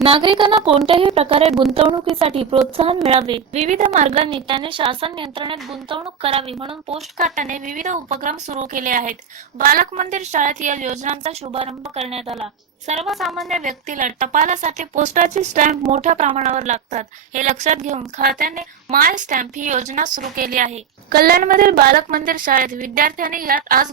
नागरिकांना कोणत्याही प्रकारे गुंतवणुकीसाठी प्रोत्साहन मिळावे. विविध मार्गांनी त्याने शासन यंत्रणेत गुंतवणूक करावी म्हणून पोस्ट खात्याने विविध उपक्रम सुरू केले आहेत. बालक मंदिर शाळेत या योजनांचा शुभारंभ करण्यात आला. सर्वसामान्य व्यक्तीला टपालासाठी पोस्टाचे स्टॅम्प मोठ्या प्रमाणावर लागतात. हे लक्षात घेऊन खात्याने माय स्टॅम्प ही योजना सुरू केली आहे. कल्याणमधील बालक मंदिर शाळेत विद्यार्थ्यांनी यात आज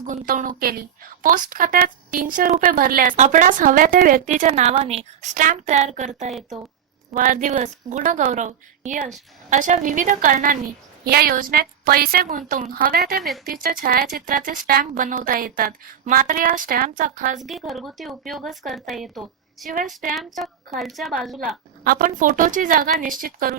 गुंतवणूक केली. पोस्ट खात्यात तीनशे रुपये भरल्यास आपणास हव्या त्या व्यक्तीच्या नावाने स्टॅम्प तयार करता येतो. वाढदिवस गुणगौरव यश अशा विविध कारणांनी या योजनेत पैसे गुंतवून हव्या त्या व्यक्तीच्या छायाचित्राचे स्टॅम्प बनवता येतात. मात्र या स्टॅम्पचा खासगी घरगुती उपयोगच करता येतो. शिवाय स्टॅम्पच्या खालच्या बाजूला आपण फोटोची जागा निश्चित करू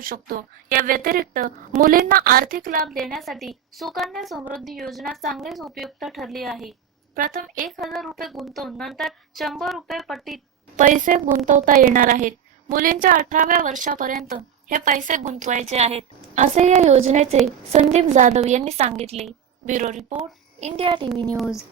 शकतो. या व्यतिरिक्त मुलींना आर्थिक लाभ देण्यासाठी सुकन्या समृद्धी योजना चांगलीच उपयुक्त ठरली आहे. प्रथम एक हजार रुपये गुंतवून नंतर शंभर रुपये पट्टीत पैसे गुंतवता येणार आहेत. मुलींच्या अठराव्या वर्षापर्यंत हे पैसे गुंतवायचे आहेत. असे या योजनेचे संदीप जाधव यांनी सांगितले. Bureau report India TV news.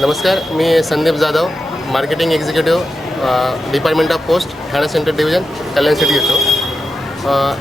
नमस्कार मी Sandeep Jadhav marketing executive department of post Thane central division Kalyan city येतो.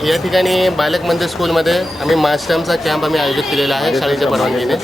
या ठिकाणी बालक मंदिर स्कूलमध्ये आम्ही मास्टमचा कॅम्प आम्ही आयोजित केलेला आहे शाळेच्या परवानगीने.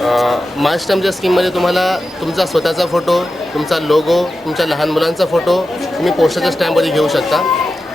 मास्टमच्या स्कीममध्ये तुम्हाला तुमचा स्वतःचा फोटो तुमचा लोगो तुमच्या लहान मुलांचा फोटो तुम्ही पोस्टाच्या स्टॅम्पमध्ये घेऊ शकता.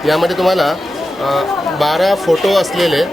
यामध्ये तुम्हाला बारा फोटो असलेले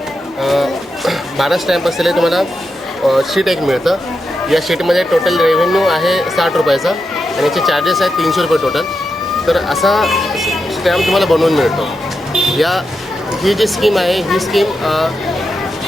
बारा स्टॅम्प असलेले तुम्हाला शीट एक मिळतं. या शीटमध्ये टोटल रेव्हेन्यू आहे साठ रुपयाचा आणि याचे चार्जेस आहेत तीनशे रुपये टोटल तर असा स्टॅम्प तुम्हाला बनवून मिळतो. या ही जी स्कीम आहे ही स्कीम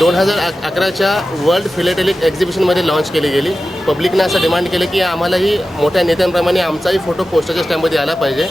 दोन हजार अक अकराच्या वर्ल्ड फिलेटेलिक एक्झिबिशनमध्ये लॉन्च केली गेली. पब्लिकने असं डिमांड केलं की आम्हालाही मोठ्या नेत्यांप्रमाणे आमचाही फोटो पोस्टरच्या स्टॅम्पमध्ये आला पाहिजे.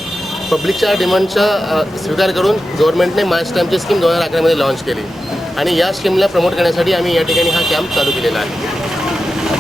पब्लिकच्या डिमांडचा स्वीकार करून गव्हर्नमेंटने माय स्टॅम्पची स्कीम दोन हजार अकरामध्ये लॉन्च केली. आणि या स्कीमला प्रमोट करण्यासाठी आम्ही या ठिकाणी हा कॅम्प चालू केलेला आहे.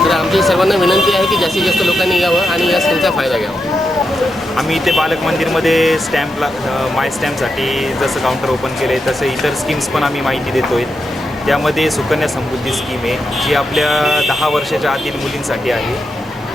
तर आमची सर्वांना विनंती आहे की जास्तीत जास्त लोकांनी यावं आणि या स्कीमचा फायदा घ्यावा. आम्ही इथे बालक मंदिरमध्ये स्टॅम्पला माय स्टॅम्पसाठी जसं काउंटर ओपन केले तसं इतर स्कीम्स पण आम्ही माहिती देतो आहे त्यामध्ये सुकन्या समृद्धी स्कीम आहे जी आपल्या दहा वर्षाच्या आतील मुलींसाठी आहे.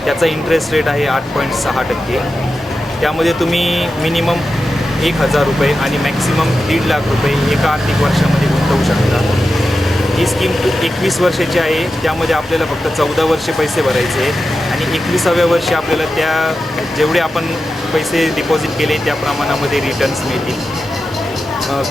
त्याचा इंटरेस्ट रेट आहे आठ पॉईंट सहा टक्के. त्यामध्ये तुम्ही मिनिमम एक हजार रुपये आणि मॅक्सिमम दीड लाख रुपये एका आर्थिक वर्षामध्ये गुंतवू शकता. ही स्कीम एकवीस वर्षाची आहे. त्यामध्ये आपल्याला फक्त चौदा वर्षे पैसे भरायचे आहेत आणि एकविसाव्या वर्षी आपल्याला त्या जेवढे आपण पैसे डिपॉझिट केले त्या प्रमाणामध्ये रिटर्न्स मिळतील.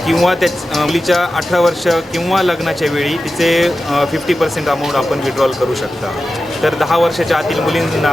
किंवा त्या मुलीच्या अठरा वर्ष किंवा लग्नाच्या वेळी तिचे फिफ्टी पर्सेंट अमाऊंट आपण विड्रॉल करू शकता. तर दहा वर्षाच्या आतील मुलींना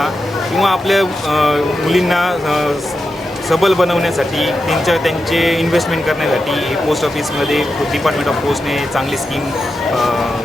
किंवा आपल्या मुलींना सबल बनवण्यासाठी त्यांच्या त्यांचे इन्व्हेस्टमेंट करण्यासाठी पोस्ट ऑफिसमध्ये डिपार्टमेंट ऑफ पोस्टने चांगली स्कीम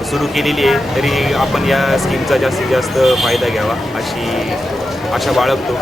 सुरू केलेली आहे. तरी आपण या स्कीमचा जास्तीत जास्त फायदा घ्यावा अशी आशा बाळगतो.